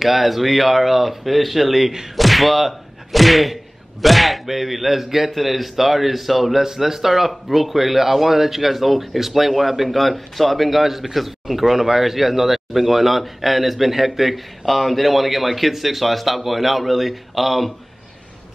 Guys, we are officially fucking back, baby. Let's get to this started. So let's let's start off real quick. I want to let you guys know, explain why I've been gone. So I've been gone just because of coronavirus. You guys know that's been going on, and it's been hectic. Um, didn't want to get my kids sick, so I stopped going out really. Um,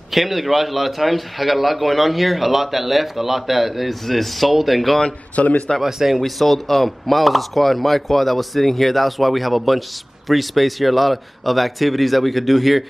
came to the garage a lot of times. I got a lot going on here, a lot that left, a lot that is, is sold and gone. So let me start by saying we sold um, Miles' quad, my quad that was sitting here. That's why we have a bunch of free space here, a lot of, of activities that we could do here.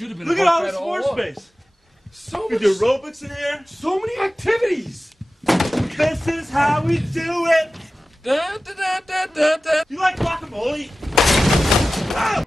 Look at all this floor space. So We do aerobics in here. so many activities. This is how we do it. Da, da, da, da, da, da. You like guacamole?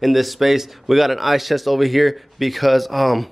in this space. We got an ice chest over here because um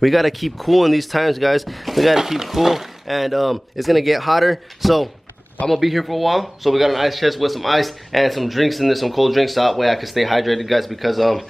we gotta keep cool in these times, guys. We gotta keep cool and um it's gonna get hotter. So I'm gonna be here for a while. So we got an ice chest with some ice and some drinks in there, some cold drinks. So that way I can stay hydrated, guys, because um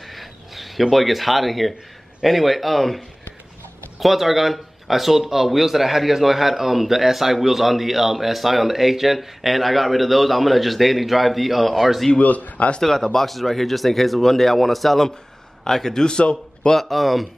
your boy gets hot in here. Anyway, um quads are gone. I sold uh, wheels that I had. You guys know I had um, the SI wheels on the um, SI on the HN, and I got rid of those. I'm gonna just daily drive the uh, RZ wheels. I still got the boxes right here just in case one day I want to sell them. I could do so, but um,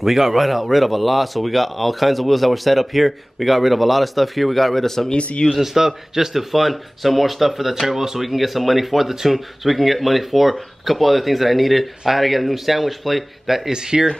we got rid of, rid of a lot. So we got all kinds of wheels that were set up here. We got rid of a lot of stuff here. We got rid of some ECUs and stuff just to fund some more stuff for the turbo so we can get some money for the tune, so we can get money for a couple other things that I needed. I had to get a new sandwich plate that is here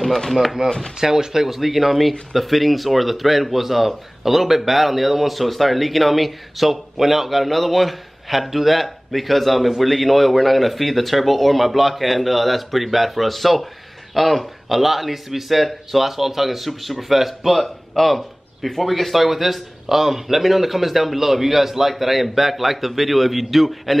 come out, come out, come out. Sandwich plate was leaking on me. The fittings or the thread was uh, a little bit bad on the other one, so it started leaking on me. So went out, got another one. Had to do that because um, if we're leaking oil, we're not gonna feed the turbo or my block, and uh, that's pretty bad for us. So um, a lot needs to be said, so that's why I'm talking super, super fast. But um, before we get started with this, um, let me know in the comments down below if you guys like that I am back. Like the video if you do, and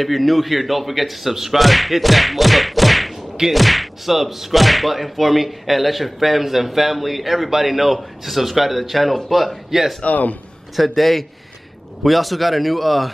if you're new here, don't forget to subscribe. Hit that motherfucking subscribe button for me and let your friends and family everybody know to subscribe to the channel but yes um today we also got a new uh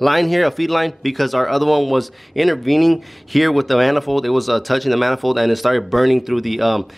line here a feed line because our other one was intervening here with the manifold it was uh, touching the manifold and it started burning through the um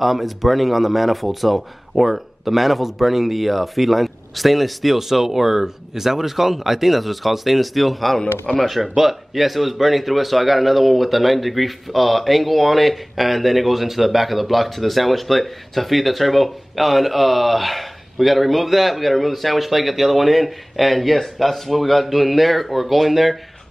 um, it's burning on the manifold. So, or the manifold's burning the uh, feed line. Stainless steel. So, or is that what it's called? I think that's what it's called. Stainless steel. I don't know. I'm not sure. But yes, it was burning through it. So I got another one with a 90 degree uh, angle on it, and then it goes into the back of the block to the sandwich plate to feed the turbo. And uh, we got to remove that. We got to remove the sandwich plate, get the other one in, and yes, that's what we got doing there or going there.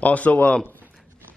Also, um,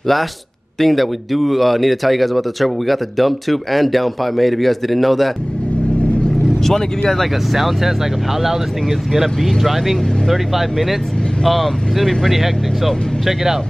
last thing that we do uh, need to tell you guys about the turbo, we got the dump tube and downpipe made. If you guys didn't know that. Just want to give you guys like a sound test, like of how loud this thing is gonna be driving 35 minutes. Um, it's gonna be pretty hectic. So check it out.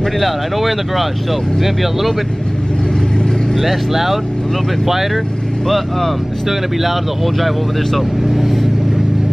Pretty loud. I know we're in the garage, so it's gonna be a little bit less loud, a little bit quieter, but um, it's still gonna be loud the whole drive over there. So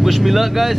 wish me luck, guys.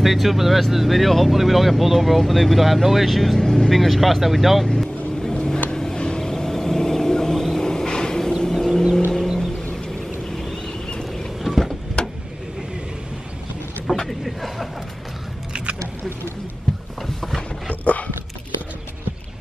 Stay tuned for the rest of this video. Hopefully we don't get pulled over. Hopefully we don't have no issues. Fingers crossed that we don't.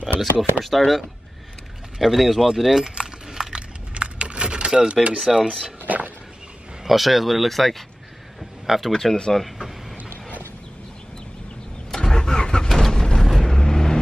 Let's go for startup. Everything is welded in. See how this baby sounds. I'll show you guys what it looks like after we turn this on.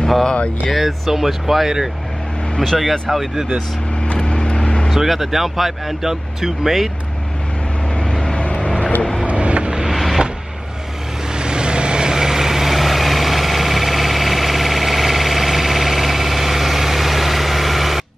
Ah, yes, so much quieter. Let me show you guys how we did this. So we got the downpipe and dump tube made.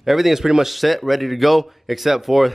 Everything is pretty much set, ready to go, except for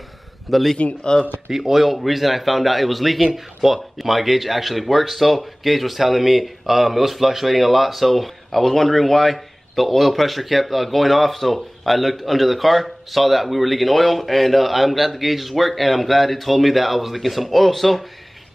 the leaking of the oil. Reason I found out it was leaking, well, my gauge actually works. So gauge was telling me um, it was fluctuating a lot. So I was wondering why the oil pressure kept uh, going off. So I looked under the car, saw that we were leaking oil, and uh, I'm glad the gauges work, and I'm glad it told me that I was leaking some oil. So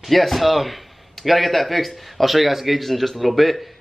yes, um, gotta get that fixed. I'll show you guys the gauges in just a little bit.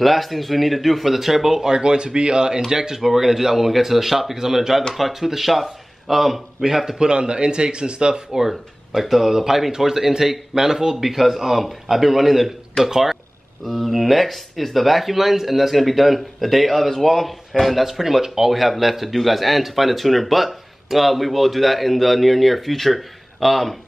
Last things we need to do for the turbo are going to be uh, injectors, but we're gonna do that when we get to the shop because I'm gonna drive the car to the shop. Um, we have to put on the intakes and stuff, or like the, the piping towards the intake manifold because um, I've been running the, the car. Next is the vacuum lines, and that's gonna be done the day of as well. And that's pretty much all we have left to do, guys, and to find a tuner. But uh, we will do that in the near, near future. Um,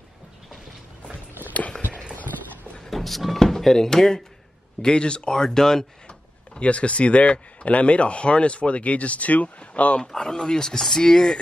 head in here. Gauges are done. You guys can see there. And I made a harness for the gauges too. Um, I don't know if you guys can see it.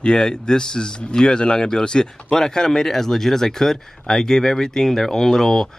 Yeah, this is, you guys are not gonna be able to see it. But I kind of made it as legit as I could. I gave everything their own little,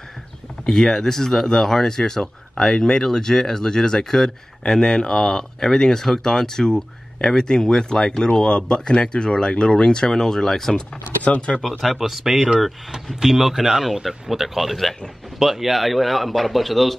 yeah, this is the, the harness here. So I made it legit, as legit as I could. And then uh, everything is hooked onto everything with like little uh, butt connectors or like little ring terminals or like some some type of type of spade or female connect. I don't know what they're what they're called exactly. But yeah, I went out and bought a bunch of those.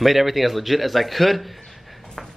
Made everything as legit as I could,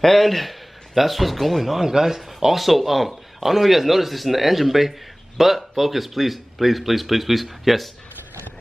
and that's what's going on, guys. Also, um, I don't know if you guys noticed this in the engine bay, but focus, please, please, please, please, please. Yes.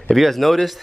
If you guys noticed,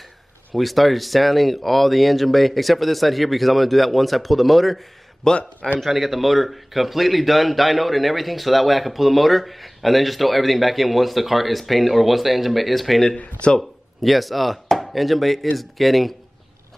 we started sanding all the engine bay except for this side here because I'm gonna do that once I pull the motor. But I'm trying to get the motor completely done, dynoed and everything, so that way I can pull the motor and then just throw everything back in once the car is painted or once the engine bay is painted. So yes, uh, engine bay is getting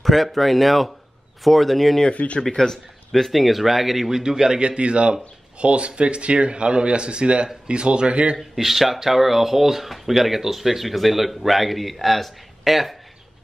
prepped right now for the near near future because this thing is raggedy. We do gotta get these um, holes fixed here. I don't know if you guys can see that. These holes right here, these shock tower uh, holes, we gotta get those fixed because they look raggedy as F.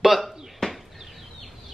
But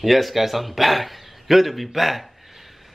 yes guys, I'm back. Good to be back.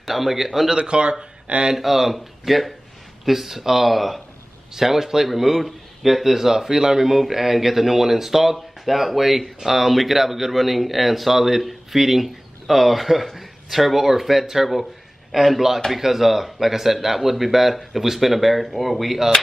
I'm gonna get under the car and um, get this uh, sandwich plate removed, get this uh, feed line removed, and get the new one installed. That way um, we could have a good running and solid feeding uh, turbo or fed turbo and block because uh, like I said, that would be bad if we spin a bearing or we uh,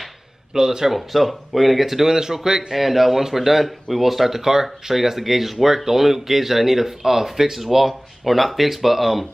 blow the turbo. So we're gonna get to doing this real quick and uh, once we're done, we will start the car, show you guys the gauges work. The only gauge that I need to uh, fix as well, or not fix, but um,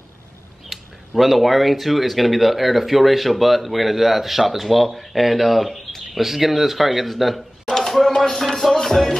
run the wiring to is gonna be the air to fuel ratio, but we're gonna do that at the shop as well. And uh, let's just get into this car and get this done. I swear my shit's on sync.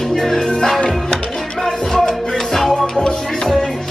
Ay, and fuck, bitch, so I'm on she sings.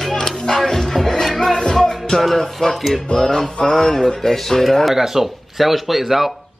Ay, and it matters fuck. Tryna fuck it, but I'm fine with that shit. Alright guys, so sandwich plate is out.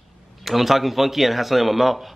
I'm talking funky and it has something in my mouth.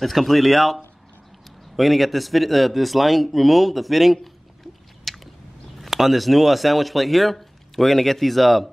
It's completely out. We're gonna get this fit, uh, this line removed, the fitting on this new uh, sandwich plate here. We're gonna get these uh,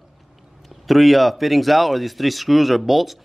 three uh, fittings out, or these three screws or bolts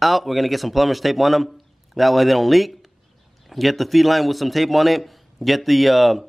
out. We're gonna get some plumber's tape on them. That way they don't leak. Get the feed line with some tape on it. Get the uh,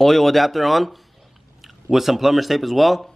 oil adapter on with some plumber's tape as well.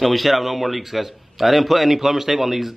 And we should have no more leaks, guys. I didn't put any plumber's tape on these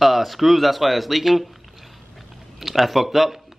uh, screws. That's why it's leaking. I fucked up.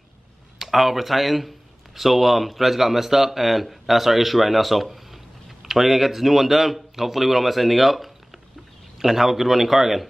I over tightened. So um, threads got messed up and that's our issue right now. So we're gonna get this new one done. Hopefully we don't mess anything up and have a good running car again.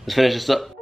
Let's finish this up.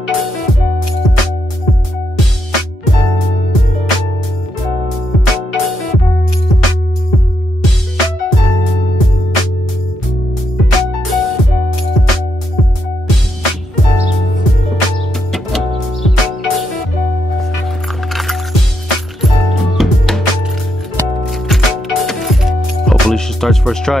First try.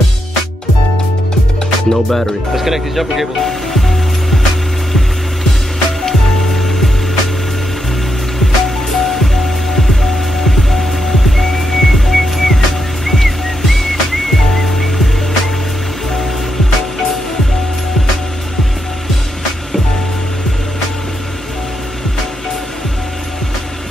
No battery. Let's connect these jumper cables.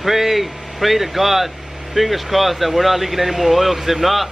Pray, pray to God, fingers crossed that we're not leaking any more oil, because if not,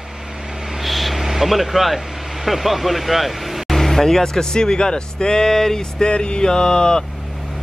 I'm gonna cry. I'm gonna cry. And you guys can see we got a steady, steady uh,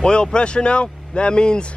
oil pressure now. That means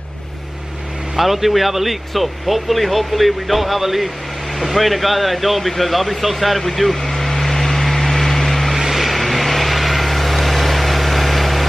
I don't think we have a leak. So hopefully, hopefully we don't have a leak. I'm praying to God that I don't because I'll be so sad if we do.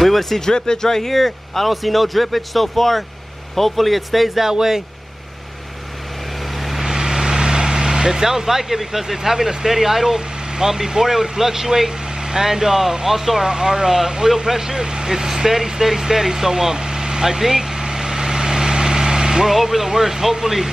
we would see drippage right here. I don't see no drippage so far. Hopefully it stays that way. It sounds like it because it's having a steady idle. Um, before it would fluctuate. And uh, also our, our uh, oil pressure is steady, steady, steady. So um, I think we're over the worst, hopefully.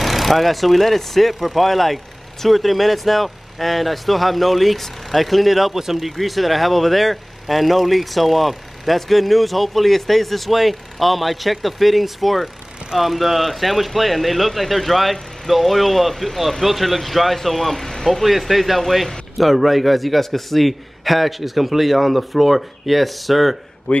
All right guys, so we let it sit for probably like two or three minutes now and I still have no leaks. I cleaned it up with some degreaser that I have over there and no leaks. So um, that's good news. Hopefully it stays this way. Um, I checked the fittings for um, the sandwich plate and they look like they're dry. The oil uh, uh, filter looks dry, so um, hopefully it stays that way. All right, guys, you guys can see hatch is completely on the floor. Yes, sir. We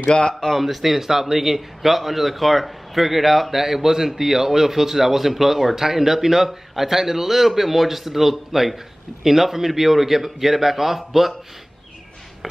got um, this thing to stop leaking, got under the car, figured out that it wasn't the uh, oil filter that wasn't plugged or tightened up enough. I tightened it a little bit more, just a little, like, enough for me to be able to get, get it back off, but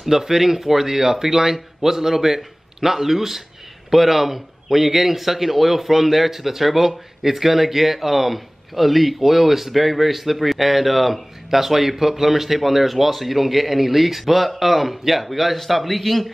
the fitting for the uh, feed line was a little bit, not loose, but um, when you're getting sucking oil from there to the turbo, it's gonna get um, a leak. Oil is very, very slippery and um, that's why you put plumber's tape on there as well so you don't get any leaks. But um, yeah, we gotta stop leaking.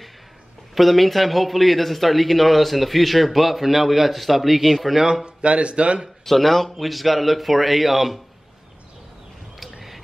For the meantime, hopefully it doesn't start leaking on us in the future, but for now we got to stop leaking. For now, that is done. So now we just gotta look for a, um,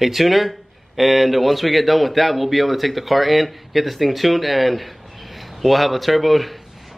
a tuner and once we get done with that, we'll be able to take the car in, get this thing tuned, and we'll have a turbo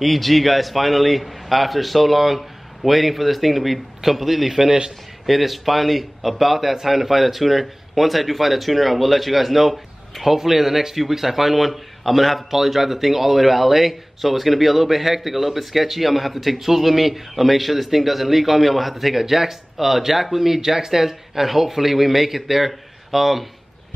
EG, guys, finally, after so long waiting for this thing to be completely finished. It is finally about that time to find a tuner. Once I do find a tuner, I will let you guys know. Hopefully in the next few weeks I find one. I'm gonna have to probably drive the thing all the way to LA. So it's gonna be a little bit hectic, a little bit sketchy. I'm gonna have to take tools with me. I'll make sure this thing doesn't leak on me. I'm gonna have to take a jack, uh, jack with me, jack stands, and hopefully we make it there. Um,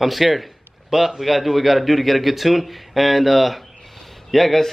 I'm scared, but we gotta do what we gotta do to get a good tune. And uh, yeah, guys,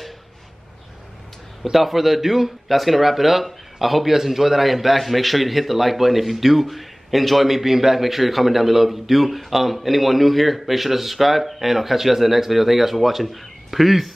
without further ado, that's gonna wrap it up. I hope you guys enjoy that I am back. Make sure you hit the like button if you do enjoy me being back. Make sure you comment down below if you do. Um, anyone new here, make sure to subscribe, and I'll catch you guys in the next video. Thank you guys for watching. Peace.